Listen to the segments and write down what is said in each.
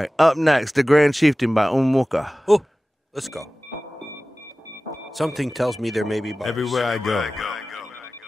right, up next, The Grand Chieftain by Onwuka. Oh, let's go. Something tells me there may be bars. Everywhere I go,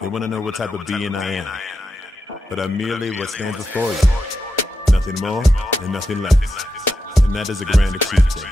they want to know what type of being I am. But I'm merely what stands before you. Nothing more and nothing less. And that is a grand achievement.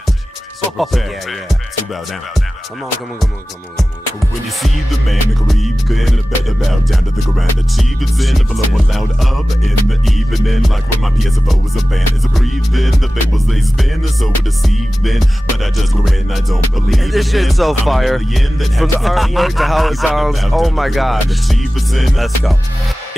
So Oh, prepare yeah, yeah. to bow down. Come on, come on, come on, come on, come on. When you see the man creeping, better bow down to the grand achievements in the blowing loud up in the evening, like when my PSFO was a band is a breathing. The fables they spin are so deceiving, but I just grin, I don't believe This it. shit's so I'm fire. From the artwork to how it You better bow sounds, oh to my the gosh. grand in- Let's go.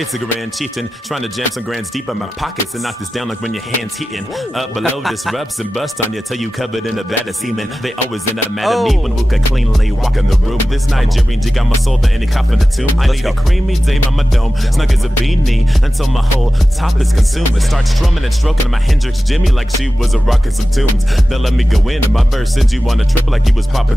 It's a grand chieftain trying to jam some grands deep in my pockets and knock this down like when your hands hitting up below disrupts and bust on you till you covered in a vat of semen. They always end up mad at me when Wuka cleanly walk in the room. This Nigerian jig got my soul to any cough in the tomb. I need a creamy dame on my dome, snug as a beanie until my whole top is consumed. It starts strumming and stroking my Hendrix Jimmy like she was a rocking some tunes. They let me go in and my verse sends you on a trip like he was popping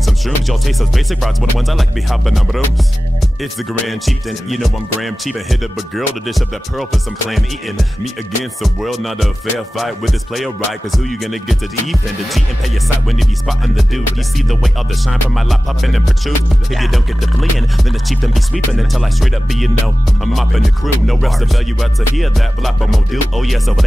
some shrooms. Y'all taste those basic rods, one of the ones I like be hopping on brooms. It's the grand chieftain, you know I'm grand Chief and hit up a girl to dish up that pearl for some clam eating. Me against the world, not a fair fight with this player right, cause who you gonna get to defend? The G and pay your sight when you be spotting the dude. You see the way others shine from my lap popping and protrude. If you don't get the fleeing, then the chief chieftain be sweeping until I straight up be, you know, I'm mopping the crew. No rest to value out to hear that, but I'm module. Oh yes, over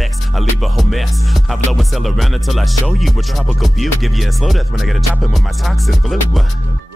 X, I leave a whole mess. I blow and sell around until I show you a tropical view. Give you a slow death when I get a chopping with my toxin blue.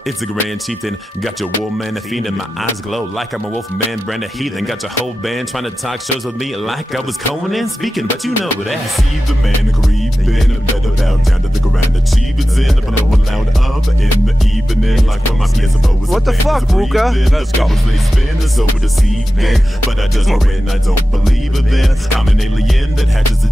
It's the grand chieftain, got your woman a fiend in my eyes glow like I'm a wolf man, brand a heathen. Got your whole band trying to talk shows with me like I was Conan speaking, but you know that. You see the man creeping, better bow down to the grand achievements in blowing loud up in the evening, like when my PSFO was What the fuck, Wuka? Let's go. They spin is over deceiving, but I just grin, I don't believe it. Then I'm an alien that hatches a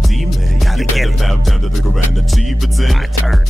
demon. You better bow down to the grand achievements in. My turn.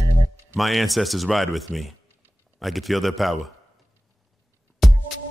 My ancestors ride with me. I can feel their power.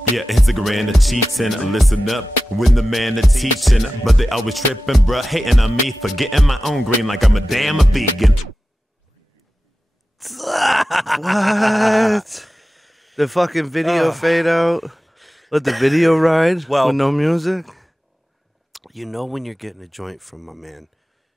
Yeah, it's the grand a cheating. Listen up when the man a teaching, but they always tripping, bruh, hating on me, for forgetting my own green like I'm a damn a vegan. What? The fucking video fade out. Let the video ride Well- with no music. You know when you're getting a joint from my man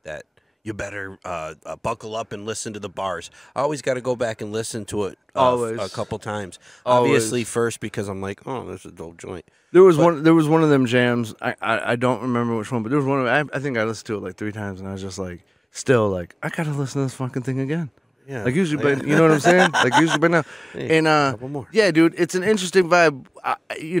that you better uh, uh, buckle up and listen to the bars. I always got to go back and listen to it uh, Always. a couple times. Always. Obviously, first because I'm like, oh, this is a dope joint. There was one. There was one of them jams. I, I I don't remember which one, but there was one. Of, I I think I listened to it like three times, and I was just like, still like, I gotta listen to this fucking thing again. Yeah, Like usually, but you know what I'm saying? Like usually, but now, Hey, and uh, yeah, dude, it's an interesting vibe. I, you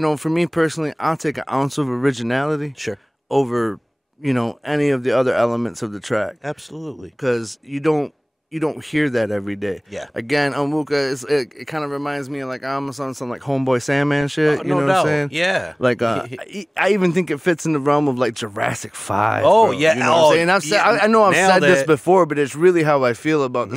know, for me personally, I'll take an ounce of originality Sure, over, you know, any of the other elements of the track. absolutely. because you don't you don't hear that every day. Yeah. Again, Onwuka is it, it kind of reminds me of like almost on some like Homeboy Sandman shit. Oh, you no know doubt. what I'm saying? Yeah. Like uh, I, I even think it fits in the realm of like Jurassic Five. Oh, bro. yeah. You know what Oh, I'm saying? I've said, yeah. I, I know I've said this it. Mm-hmm. before, but it's really how I feel about the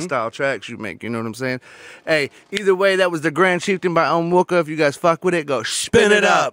style tracks you make. You know what I'm saying? Hey, either way, that was the Grand Chieftain by Onwuka. If you guys fuck with it, go spin, Spin it up.